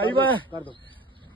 ਭਾਈ ਮੈਂ ਕਰ ਦੋ।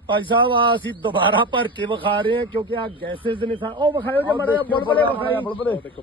ਭਾਈ ਸਾਹਿਬ ਆ ਅਸੀਂ ਦੁਬਾਰਾ ਭਰ ਕੇ ਵਿਖਾ ਰਹੇ ਹਾਂ ਕਿਉਂਕਿ ਆ ਗੈਸਸ ਨੇ ਸਾ ਉਹ ਵਿਖਾਇਓ ਜੇ ਮੜਾ ਬੁਲਬੁਲੇ ਵਿਖਾਈ।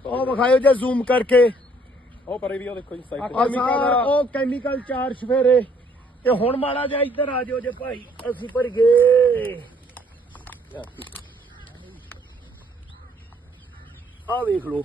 ਉਹ ਵਿਖਾਇਓ ਜੇ ਜ਼ੂਮ ਕਰਕੇ। ਉਹ ਪਰੇ ਵੀ ਉਹ ਦੇਖੋ ਜੀ ਸਾਰ ਉਹ ਕੈਮੀਕਲ ਚਾਰ ਸਫੇਰੇ ਤੇ ਹੁਣ ਮਾੜਾ ਜਿਹਾ ਇੱਧਰ ਆ ਜਾਓ ਜੇ ਭਾਈ ਅਸੀਂ ਭਰ ਗਏ। ਆ ਵੇਖ ਲਓ।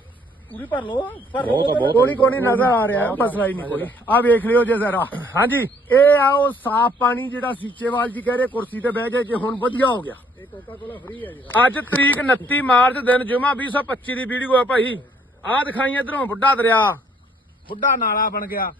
ਪੂਰੀ ਭਰ ਲਓ। ਭਰ ਕੋਣੀ ਕੋਣੀ ਨਜ਼ਰ ਆ ਰਿਹਾ ਹੈ ਮਸਲਾ ਹੀ ਨਹੀਂ ਕੋਈ। ਆ ਵੇਖ ਲਿਓ ਜੇ ਜ਼ਰਾ। ਹਾਂਜੀ ਇਹ ਆ ਉਹ ਸਾਫ਼ ਪਾਣੀ ਜਿਹੜਾ ਸੀਚੇਵਾਲ ਜੀ ਕਹਿ ਰਹੇ ਕੁਰਸੀ ਤੇ ਬਹਿ ਕੇ ਕਿ ਹੁਣ ਵਧੀਆ ਹੋ ਗਿਆ। ਇਹ ਕੋਕਾ ਕੋਲਾ ਫ੍ਰੀ ਹੈ ਜੀ। ਅੱਜ ਤਰੀਕ 29 ਮਾਰਚ ਦਿਨ ਜੁਮਾ 2025 ਦੀ ਵੀਡੀਓ ਆ ਭਾਈ। ਆਹ ਦਿਖਾਈ ਇਧਰੋਂ ਬੁੱਢਾ ਦਰਿਆ। ਬੁੱਢਾ ਨਾਲਾ ਬਣ ਗਿਆ।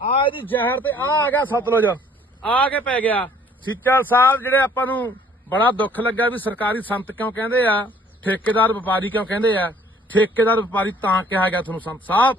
ਆ ਇਹਦੀ ਜ਼ਹਿਰ ਤੇ ਆ ਆ ਗਿਆ ਸਤਲੁਜ। ਆ ਕੇ ਪੈ ਗਿਆ। ਸਿੱਚਲ ਸਾਹਿਬ ਜਿਹੜੇ ਆਪਾਂ ਨੂੰ ਬੜਾ ਦੁੱਖ ਲੱਗਾ ਵੀ ਸਰਕਾਰੀ ਸੰਤ ਕਿਉਂ ਕਹਿੰਦੇ ਆ ਠੇਕੇਦਾਰ ਵਪਾਰੀ ਕਿਉਂ ਕਹਿੰਦੇ ਆ ਠੇਕੇਦਾਰ ਵਪਾਰੀ ਤਾਂ ਕਿਹਾ ਗਿਆ ਤੁਹਾਨੂੰ ਸੰਤ ਸਾਹਿਬ।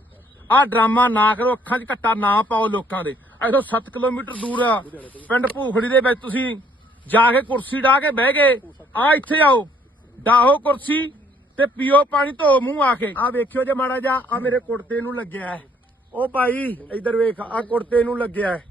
ਆਹ ਡਰਾਮਾ ਨਾ ਕਰੋ ਅੱਖਾਂ 'ਚ ਘੱਟਾ ਨਾ ਪਾਓ ਲੋਕਾਂ ਦੇ। ਇਥੋਂ 7 ਕਿਲੋਮੀਟਰ ਦੂਰ ਆ ਪਿੰਡ ਭੂਖੜੀ ਦੇ ਵਿੱਚ ਤੁਸੀਂ ਜਾ ਕੇ ਕੁਰਸੀ ਢਾ ਕੇ ਬਹਿ ਗਏ। ਆ ਇੱਥੇ ਆਓ ਡਾਹੋ ਕੁਰਸੀ ਤੇ ਪੀਓ ਪਾਣੀ ਧੋ ਮੂੰਹ ਆ ਕੇ। ਆ ਵੇਖਿਓ ਜੇ ਮਾੜਾ ਜਾ ਆ ਮੇਰੇ ਕੁੜਤੇ ਨੂੰ ਲੱਗਿਆ ਹੈ। ਉਹ ਭਾਈ ਇੱਧਰ ਵੇਖ ਆ ਕੁੜਤੇ ਨੂੰ ਲੱਗਿਆ ਹੈ।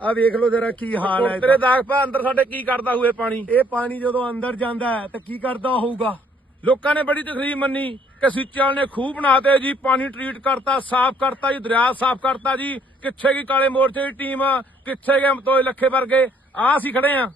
ਆ ਵੇਖ ਲਓ ਜਰਾ ਕੀ ਹਾਲ ਹੈ ਤੇਰੇ। ਦਾਗ ਪਾ ਅੰਦਰ ਸਾਡੇ ਕੀ ਕਰਦਾ ਹੋਏ ਪਾਣੀ? ਇਹ ਪਾਣੀ ਜਦੋਂ ਅੰਦਰ ਜਾਂਦਾ ਹੈ ਤਾਂ ਕੀ ਕਰਦਾ ਹੋਊਗਾ? ਲੋਕਾਂ ਨੇ ਬੜੀ ਤਕਲੀਫ ਮੰਨੀ ਕਿ ਸਿੱਚਲ ਨੇ ਖੂਹ ਬਣਾਤੇ ਜੀ ਪਾਣੀ ਟ੍ਰੀਟ ਕਰਤਾ ਸਾਫ਼ ਕਰਤਾ ਜੀ ਦਰਿਆ ਸਾਫ਼ ਕਰਤਾ ਜੀ। ਕਿੱਥੇ ਗਈ ਕਾਲੇ ਮੋਰਚੇ ਦੀ ਟੀਮ ਕਿੱਥੇ ਗਏ ਮਤੋਏ ਲੱਖੇ ਵਰਗੇ? ਆਹ ਅਸੀਂ ਖੜੇ ਆ।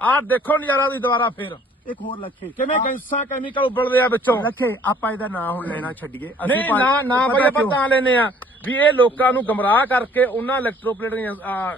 ਆਹ ਦੇਖੋ ਨਜ਼ਾਰਾ ਤੁਸੀਂ ਦੁਬਾਰਾ ਫੇਰ। ਇੱਕ ਹੋਰ ਲੱਖੇ। ਕਿਵੇਂ ਗੈਂਸਾ ਕੈਮੀਕਲ ਉਬਲਦੇ ਆ ਵਿੱਚੋਂ? ਲੱਖੇ ਆਪਾਂ ਇਹਦਾ ਨਾਂ ਹੁਣ ਲੈਣਾ ਛੱਡੀਏ। ਨਹੀਂ ਪਾ- ਨਾ ਨਾ ਭਾਈ ਆਪਾਂ? ਤਾਂ ਲੈਨੇ ਆ ਵੀ ਇਹ ਲੋਕਾਂ ਨੂੰ ਗਮਰਾਹ ਕਰਕੇ ਉਹਨਾਂ ਇਲੈਕਟ੍ਰੋਪਲੇਟ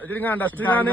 ਜਿਹੜੀਆਂ ਇੰਡਸਟਰੀਆਂ ਨੇ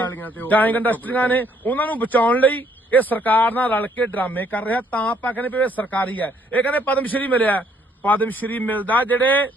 ਡਾਈਂਗ ਇੰਡਸਟਰੀਆਂ ਨੇ ਉਹਨਾਂ ਨੂੰ ਬਚਾਉਣ ਲਈ ਇਹ ਸਰਕਾਰ ਨਾਲ ਰਲ ਕੇ ਡਰਾਮੇ ਕਰ ਰਿਹਾ, ਤਾਂ ਆਪਾਂ ਕਹਿੰਦੇ ਵੀ ਇਹ ਸਰਕਾਰੀ ਹੈ। ਇਹ ਕਹਿੰਦੇ ਪਦਮ ਸ਼੍ਰੀ ਮਿਲਿਆ। ਪਦਮ ਸ਼੍ਰੀ ਮਿਲਦਾ ਜਿਹੜੇ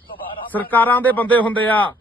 ਸਰਕਾਰਾਂ ਦੇ ਬੰਦੇ ਹੁੰਦੇ ਆ।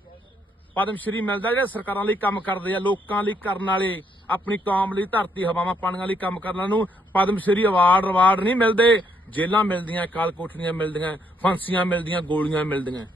ਪਦਮ ਸ਼੍ਰੀ ਮਿਲਦਾ ਜਿਹੜੇ ਸਰਕਾਰਾਂ ਲਈ ਕੰਮ ਕਰਦੇ ਆ, ਲੋਕਾਂ ਲਈ ਕਰਨ ਵਾਲੇ, ਆਪਣੀ ਕੌਮ ਲਈ ਧਰਤੀ ਹਵਾਵਾਂ ਪਾਣੀਆਂ ਲਈ ਕੰਮ ਕਰਨ ਵਾਲਿਆਂ ਨੂੰ ਪਦਮ ਸ਼੍ਰੀ ਅਵਾਰਡ ਰਿਵਾਰਡ ਨਹੀਂ ਮਿਲਦੇ। ਜੇਲਾਂ ਮਿਲਦੀਆਂ ਕਾਲ ਕੋਠੜੀਆਂ ਮਿਲਦੀਆਂ, ਫਾਂਸੀਆਂ ਮਿਲਦੀਆਂ, ਗੋਲੀਆਂ ਮਿਲਦੀਆਂ।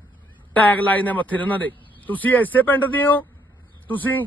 ਟੈਗ ਲਾਈਨ ਨੇ ਮੱਥੇ ਤੇ ਉਹਨਾਂ ਦੇ। ਤੁਸੀਂ ਐਸੇ ਪਿੰਡ ਦੇ ਹੋ? ਤੁਸੀਂ?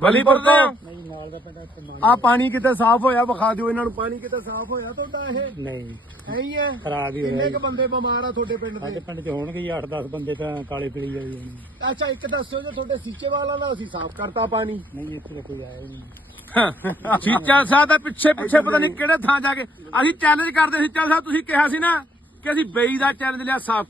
ਬਲੀਪੁਰ ਦੇ ਆ ਨਹੀਂ ਨਾਲ ਦਾ ਪਿੰਡ ਆ ਪਾਣੀ ਕਿਤੇ ਸਾਫ਼ ਹੋਇਆ ਵਿਖਾ ਦਿਓ ਇਹਨਾਂ ਨੂੰ ਪਾਣੀ ਕਿਤੇ ਸਾਫ਼ ਹੋਇਆ ਤੁਹਾਡਾ ਇਹ? ਨਹੀਂ। ਹੈ ਹੀ ਹੈ। ਖਰਾਬ ਹੀ ਕਿੰਨੇ ਹੋਇਆ ਕ ਬੰਦੇ ਬਿਮਾਰ ਆ ਤੁਹਾਡੇ ਪਿੰਡ ਸਾਡੇ ਦੇ ਪਿੰਡ 'ਚ ਹੋਣਗੇ ਜੀ 8-10 ਬੰਦੇ ਤਾਂ ਕਾਲੇ ਪੀਲੀ ਵਾਲੀ ਹੋਣੀ ਅੱਛਾ ਇੱਕ ਦੱਸਿਓ ਜੇ ਤੁਹਾਡੇ ਸੀਚੇ ਵਾਲਾ ਦਾ ਅਸੀਂ ਸਾਫ਼ ਕਰਤਾ ਪਾਣੀ। ਨਹੀਂ ਇੱਥੇ ਤਾਂ ਕੋਈ ਆਇਆ ਹੀ ਨਹੀਂ। ਸੀਚਾ ਸਾਹਿਬ ਦਾ ਪਿੱਛੇ ਪਿੱਛੇ ਪਤਾ ਨਹੀਂ ਕਿਹੜੇ ਥਾਂ ਜਾ ਕੇ ਅਸੀਂ ਚੈਲੰਜ ਕਰਦੇ ਸੀ ਸੀਚਾ ਸਾਹਿਬ ਤੁਸੀਂ ਕਿਹਾ ਸੀ ਨਾ ਕਿ ਅਸੀਂ ਬਈ ਦਾ ਚੈਲੰਜ ਲਿਆ ਸਾਫ਼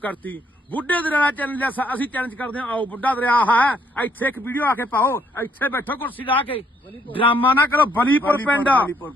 ਕਰਤੀ। ਬੁੱਢੇ ਦਰਿਆ ਦਾ ਅਸੀਂ ਚੈਲੰਜ ਕਰਦੇ ਹਾਂ ਆਓ ਬੁੱਢਾ ਦਰਿਆ ਹੈ ਇੱਥੇ ਇੱਕ ਵੀਡੀਓ ਆ ਕੇ ਪਾਓ ਇੱਥੇ ਬੈਠੋ ਕੁਰਸੀ ਢਾ ਕੇ। ਡਰਾਮਾ ਨਾ ਕਰੋ ਬਲੀਪੁਰ ਪਿੰਡ।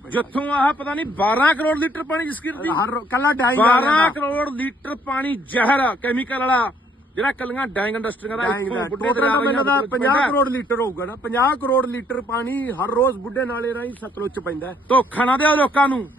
ਜਿੱਥੋਂ ਆਹ ਪਤਾ ਨਹੀਂ 12 ਕਰੋੜ ਲੀਟਰ ਪਾਣੀ ਜਸਕੀਰ ਦੀ ਹਰ ਰੋ- ਕੱਲਾ ਡਾਈ 12 ਕਰੋੜ ਲੀਟਰ ਪਾਣੀ ਜ਼ਹਿਰ ਕੈਮੀਕਲ ਵਾਲਾ। ਜਿਹੜਾ ਕੱਲੀਆਂ ਡਾਈਂਗ ਇੰਡਸਟਰੀਆਂ ਦਾ ਇੱਥੋਂ ਦਾ। ਬੁੱਢੇ ਦਰਿਆ ਲੱਗਦਾ 50 ਕਰੋੜ ਲੀਟਰ ਹੋਊਗਾ ਨਾ। 50 ਕਰੋੜ ਲੀਟਰ ਪਾਣੀ ਹਰ ਰੋਜ਼ ਬੁੱਢੇ ਨਾਲੇ ਰਾਹੀਂ ਸਤਲੁਜ ਚ ਪੈਂਦਾ। ਧੋਖਾ ਨਾ ਦਿਓ ਲੋਕਾਂ ਨੂੰ।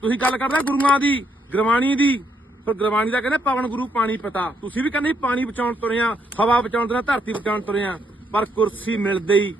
ਤੁਸੀਂ ਗੱਲ ਕਰਦੇ ਗੁਰੂਆਂ ਦੀ ਗੁਰਬਾਣੀ ਦੀ। ਪਰ ਗੁਰਬਾਣੀ ਦਾ ਕਹਿੰਦੇ ਪਵਨ ਗੁਰੂ ਪਾਣੀ ਪਤਾ। ਤੁਸੀਂ ਵੀ ਕਹਿੰਦੇ ਪਾਣੀ ਬਚਾਉਣ ਤੁਰੇ ਆ ਹਵਾ ਬਚਾਉਣ ਤੁਰੇ ਆ ਧਰਤੀ ਬਚਾਉਣ ਤੁਰੇ ਆ ਪਰ ਕੁਰਸੀ ਮਿਲਦੇ ਹੀ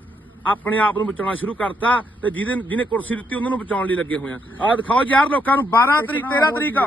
ਆਪਣੇ ਆਪ ਨੂੰ ਬਚਾਉਣਾ ਸ਼ੁਰੂ ਕਰਤਾ ਤੇ ਜਿਹਦੇ ਜਿਹਨੇ ਕੁਰਸੀ ਦਿੱਤੀ ਉਹਨਾਂ ਨੂੰ ਬਚਾਉਣ ਲਈ ਲੱਗੇ ਹੋਏ ਆ। ਦਿਖਾਓ ਯਾਰ ਲੋਕਾਂ ਨੂੰ 12 ਤਰੀਕ 13 ਤਰੀਕ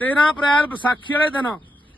13 ਅਪ੍ਰੈਲ ਵਿਸਾਖੀ ਵਾਲੇ ਦਿਨ।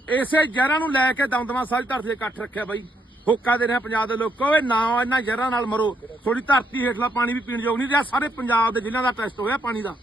ਇਸੇ ਜ਼ਹਿਰਾਂ ਨੂੰ ਲੈ ਕੇ ਦਮਦਮਾ ਸਾਹਿਬ ਧਰਤੀ ਤੇ ਇਕੱਠ ਰੱਖਿਆ ਬਾਈ। ਹੋਕਾ ਦੇ ਰਿਹਾ ਪੰਜਾਬ ਦੇ ਲੋਕੋ ਓਏ ਨਾ ਇਹਨਾਂ ਜ਼ਹਿਰਾਂ ਨਾਲ ਮਰੋ। ਥੋੜੀ ਧਰਤੀ ਹੇਠਲਾ ਪਾਣੀ ਵੀ ਪੀਣ ਯੋਗ ਨਹੀਂ ਰਿਹਾ ਸਾਰੇ ਪੰਜਾਬ ਦੇ ਜ਼ਿਲ੍ਹਿਆਂ ਦਾ ਟੈਸਟ ਹੋਇਆ ਪਾਣੀ ਦਾ।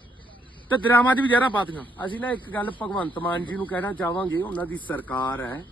ਤੇ ਦਰਿਆਵਾਂ 'ਚ ਵੀ ਜ਼ਹਿਰਾਂ ਪਾਤੀਆਂ। ਅਸੀਂ ਨਾ ਇੱਕ ਗੱਲ ਭਗਵੰਤ ਮਾਨ ਜੀ ਨੂੰ ਕਹਿਣਾ ਚਾਹਾਂਗੇ, ਉਹਨਾਂ ਦੀ ਸਰਕਾਰ ਹੈ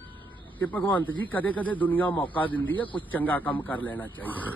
ਕਿ ਭਗਵੰਤ ਜੀ ਕਦੇ ਕਦੇ ਦੁਨੀਆ ਮੌਕਾ ਦਿੰਦੀ ਹੈ ਕੁਝ ਚੰਗਾ ਕੰਮ ਕਰ ਲੈਣਾ ਚਾਹੀਦਾ।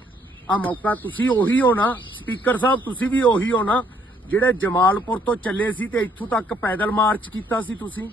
ਆ ਮੌਕਾ ਤੁਸੀਂ ਉਹੀ ਹੋ ਨਾ, ਸਪੀਕਰ ਸਾਹਿਬ ਤੁਸੀਂ ਵੀ ਉਹੀ ਹੋ ਨਾ, ਜਿਹੜੇ ਜਮਾਲਪੁਰ ਤੋਂ ਚੱਲੇ ਸੀ ਤੇ ਇੱਥੋਂ ਤੱਕ ਪੈਦਲ ਮਾਰਚ ਕੀਤਾ ਸੀ ਤੁਸੀਂ।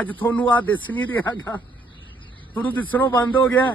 ਅੱਜ ਤੁਹਾਨੂੰ ਆ ਦਿਸ ਨਹੀਂ ਰਿਹਾਗਾ ਤੁਹਾਨੂੰ ਦਿਸਣੋਂ ਬੰਦ ਹੋ ਗਿਆ।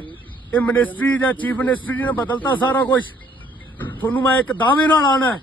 ਇਹ ਮਿਨਿਸਟਰੀ ਜਾਂ ਚੀਫ ਮਿਨਿਸਟਰੀ ਨੇ ਬਦਲਤਾ ਸਾਰਾ ਕੁਝ ਤੁਹਾਨੂੰ ਮੈਂ ਇੱਕ ਦਾਅਵੇ ਨਾਲ ਆਣਾ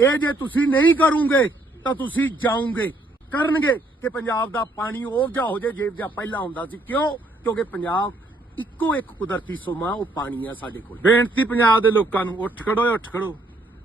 ਇਹ ਜੇ ਤੁਸੀਂ ਨਹੀਂ ਕਰੋਗੇ ਤਾਂ ਤੁਸੀਂ ਜਾਓਗੇ, ਕਰਨਗੇ ਕਿ ਪੰਜਾਬ ਦਾ ਪਾਣੀ ਉਹ ਜਿਹਾ ਹੋ ਜਾਏ ਜੇ ਜਿਹਾ ਪਹਿਲਾਂ ਹੁੰਦਾ ਸੀ। ਕਿਉਂ? ਕਿਉਂਕਿ ਪੰਜਾਬ ਇੱਕੋ ਇੱਕ ਕੁਦਰਤੀ ਸੋਮਾ, ਉਹ ਪਾਣੀ ਆ ਸਾਡੇ ਕੋਲ। ਬੇਨਤੀ ਪੰਜਾਬ ਦੇ ਲੋਕਾਂ ਨੂੰ, ਉੱਠ ਖੜੋ ਉੱਠ ਖੜੋ।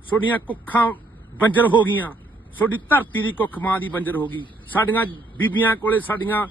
ਤੁਹਾਡੀਆਂ ਕੁੱਖਾਂ ਬੰਜਰ ਹੋ ਗਈਆਂ। ਤੁਹਾਡੀ ਧਰਤੀ ਦੀ ਕੁੱਖ ਮਾਂ ਦੀ ਬੰਜਰ ਹੋ ਗਈ। ਸਾਡੀਆਂ ਬੀਬੀਆਂ ਕੋਲੇ, ਸਾਡੀਆਂ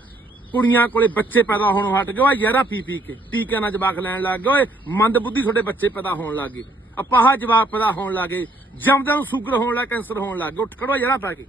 ਕੁੜੀਆਂ ਕੋਲੇ ਬੱਚੇ ਪੈਦਾ ਹੋਣ ਹਟ ਗਏ। ਆ ਯਾਰਾ ਪੀ ਪੀ ਕੇ। ਟੀਕਿਆਂ ਨਾਲ ਜਵਾਕ ਲੈਣ ਲੱਗ ਗਏ। ਓਏ ਮੰਦ ਬੁੱਧੀ ਤੁਹਾਡੇ ਬੱਚੇ ਪੈਦਾ ਹੋਣ ਲੱਗ ਗਏ। ਅਪਾਹ ਜਵਾਕ ਪੈਦਾ ਹੋਣ ਲੱਗ ਗਏ। ਜਮਦਿਆਂ ਨੂੰ ਸ਼ੂਗਰ ਹੋਣ ਲੱਗ, ਕੈਂਸਰ ਹੋਣ ਲੱਗ ਗਏ ਉੱਠ ਖੜੋ ਯਾਰਾ ਪੈ ਕੇ।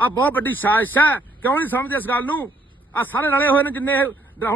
ਆ ਬਹੁਤ ਵੱਡੀ ਸਾਜ਼ਿਸ਼ ਹੈ। ਕਿਉਂ ਨਹੀਂ ਸਮਝਦੇ ਇਸ ਗੱਲ ਨੂੰ? ਆ ਸਾਰੇ ਰਲੇ ਹੋਏ ਨੇ ਜਿੰਨੇ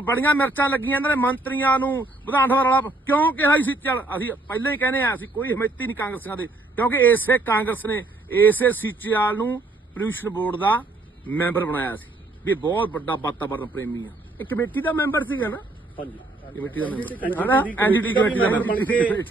ਬੜੀਆਂ ਮਿਰਚਾਂ ਲੱਗੀਆਂ ਇਹਨਾਂ ਦੇ ਮੰਤਰੀਆਂ ਨੂੰ, ਵਿਧਾਨ ਸਭਾ ਵਾਲਾ ਕਿਉਂ ਕਿਹਾ ਸੀ ਚੱਲ ਅਸੀਂ ਪਹਿਲਾਂ ਹੀ ਕਹਿੰਦੇ ਆ ਅਸੀਂ ਕੋਈ ਹਮਾਇਤੀ ਨਹੀਂ ਕਾਂਗਰਸੀਆਂ ਦੇ। ਕਿਉਂਕਿ ਇਸੇ ਕਾਂਗਰਸ ਨੇ, ਇਸੇ ਸੀਚੇਵਾਲ ਨੂੰ ਪੋਲਿਊਸ਼ਨ ਬੋਰਡ ਦਾ ਮੈਂਬਰ ਬਣਾਇਆ ਸੀ। ਵੀ ਬਹੁਤ ਵੱਡਾ ਵਾਤਾਵਰਨ ਪ੍ਰੇਮੀ ਆ। ਇਹ ਕਮੇਟੀ ਦਾ ਮੈਂਬਰ ਸੀਗਾ ਨਾ? ਹਾਂਜੀ। ਕਮੇਟੀ ਦਾ ਮੈਂਬਰ ਹਨਾ? ਐਨਡੀਟੀ ਕਮੇਟੀ ਦਾ ਮੈਂਬਰ ਬਣ ਕੇ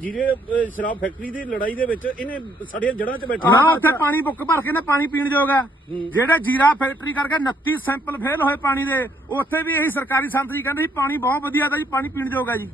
ਜਿਹੜੇ ਸ਼ਰਾਬ ਫੈਕਟਰੀ ਦੀ ਲੜਾਈ ਦੇ ਵਿੱਚ ਇਹਨੇ ਸਾਡੀਆਂ ਜੜ੍ਹਾਂ 'ਚ ਬੈਠੇ। ਨਾ ਉੱਥੇ ਪਾਣੀ ਬੁੱਕ ਭਰ ਕੇ ਨਾ ਪਾਣੀ ਪੀਣ ਜੋਗਾ ਜਿਹੜੇ ਜੀਰਾ ਫੈਕਟਰੀ ਕਰਕੇ 29 ਸੈਂਪਲ ਫੇਲ ਹੋਏ ਪਾਣੀ ਦੇ ਉੱਥੇ ਵੀ ਇਹੀ ਸਰਕਾਰੀ ਸੰਤਰੀ ਕਹਿੰਦੇ ਸੀ ਪਾਣੀ ਬਹੁਤ ਵਧੀਆ ਦਾ ਜੀ ਪਾਣੀ ਪੀਣ ਜੋਗਾ ਜੀ।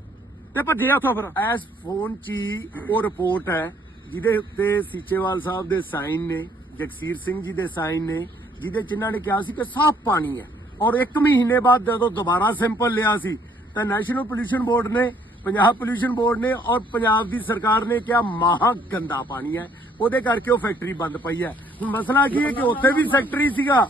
ਤੇ ਭੱਜੇ ਉੱਥੋਂ ਫਿਰ। ਫੋਨ 'ਚ ਹੀ ਉਹ ਰਿਪੋਰਟ ਹੈ ਜਿਹਦੇ ਉੱਤੇ ਸੀਚੇਵਾਲ ਸਾਹਿਬ ਦੇ ਸਾਈਨ ਨੇ ਜਗਸੀਰ ਸਿੰਘ ਜੀ ਦੇ ਸਾਈਨ ਨੇ ਜਿਹਦੇ ਚ ਇਹਨਾਂ ਨੇ ਕਿਹਾ ਸੀ ਕਿ ਸਾਫ਼ ਪਾਣੀ ਹੈ। ਔਰ 1 ਮਹੀਨੇ ਬਾਅਦ ਜਦੋਂ ਦੁਬਾਰਾ ਸੈਂਪਲ ਲਿਆ ਸੀ ਤਾਂ ਨੈਸ਼ਨਲ ਪੋਲੂਸ਼ਨ ਬੋਰਡ ਨੇ ਪੰਜਾਬ ਪੋਲੂਸ਼ਨ ਬੋਰਡ ਨੇ ਔਰ ਪੰਜਾਬ ਦੀ ਸਰਕਾਰ ਨੇ ਕਿਹਾ ਮਹਾ ਗੰਦਾ ਪਾਣੀ ਹੈ। ਉਹਦੇ ਕਰਕੇ ਉਹ ਫੈਕਟਰੀ ਬੰਦ ਪਈ ਹੈ। ਹੁਣ ਮਸਲਾ ਕੀ ਹੈ ਕਿ ਉੱਥੇ ਵੀ ਫੈਕਟਰੀ ਸੀਗਾ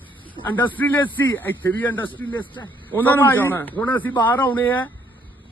ਇੰਡਸਟਰੀਲਿਸਟ ਸੀ ਇੱਥੇ ਵੀ ਇੰਡਸਟਰੀਲਿਸਟ ਹੈ। ਉਹਨਾਂ ਨੂੰ ਬਚਾਉਣਾ। ਹੁਣ ਅਸੀਂ ਬਾਹਰ ਆਉਣੇ ਆ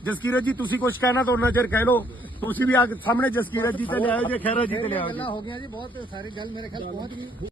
ਜਸਕੀਰਤ ਜੀ ਤੁਸੀਂ ਕੁਝ ਕਹਿਣਾ ਤਾਂ ਉਹਨਾਂ ਚਿਰ ਕਹਿ ਲਓ। ਤੁਸੀਂ ਵੀ ਆ ਕੇ ਸਾਹਮਣੇ ਜਸਕੀਰਤ ਜੀ ਤੇ ਲਿਆਓ ਜੇ ਖੈਰਾ ਜੀ ਤੇ ਲਿਆਓ ਜੀ। ਹੋ ਗਿਆ ਜੀ ਬਹੁਤ ਸਾਰੀ ਗੱਲ ਮੇਰੇ ਖਿਆਲ ਪਹੁੰਚ ਗਈ।